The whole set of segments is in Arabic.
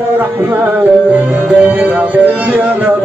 يا رحمن. لطيف يا لطيف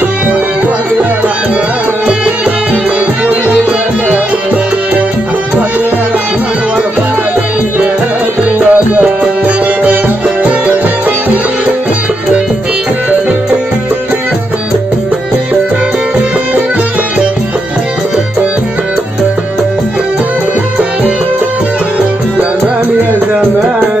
يا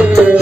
يا لطيف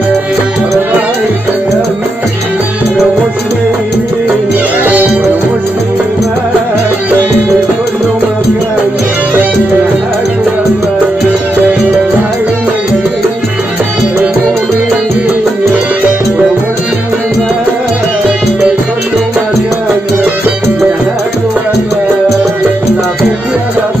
Krishna, Krishna.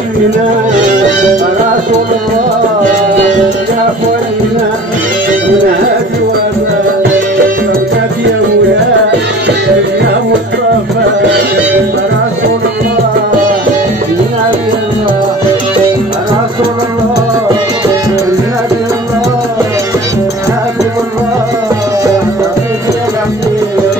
فرينا الله يا فرينا من هادي يا يا مصطفى. رسول الله